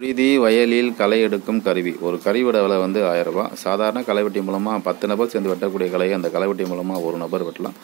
குருதி வயலில் களை எடுக்கும் கருவி. ஒரு கருவியோட விலை வந்து ஆயிரம் ரூபாய். சாதாரண களைவெட்டி மூலமாக பத்து நபர் சேர்ந்து வெட்டக்கூடிய கலையை அந்த களைவெட்டி மூலமாக ஒரு நபர் வெட்டலாம்.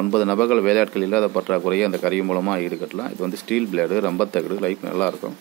ஒன்பது நபர்கள் வேலையாட்கள் இல்லாத பற்றாக்குறையை அந்த கருவி மூலமாக ஈடுகட்டலாம் இது வந்து ஸ்டீல் பிளேடு ரம்பத்தகடு லைஃப் நல்லாயிருக்கும்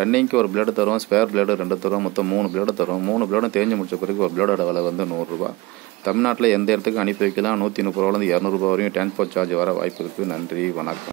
ரன்னிங்க்கு ஒரு பிளேடு தரும் ஸ்பேர் பிளேடு ரெண்டு தரும் மொத்தம் மூணு பிளேடு தரும் மூணு பிளேடும் தேஞ்சு முடிச்ச பிறகு ஒரு பிளேடோட விலை வந்து நூறுரூவா தமிழ்நாட்டில் எந்த இடத்துக்கு அனுப்பி வைக்கலாம். நூற்றி முப்பது ரூபாலேருந்து இரநூறுபா வரையும் டிரான்ஸ்போர்ட் சார்ஜ் வர வாய்ப்பு இருக்குது நன்றி வணக்கம்.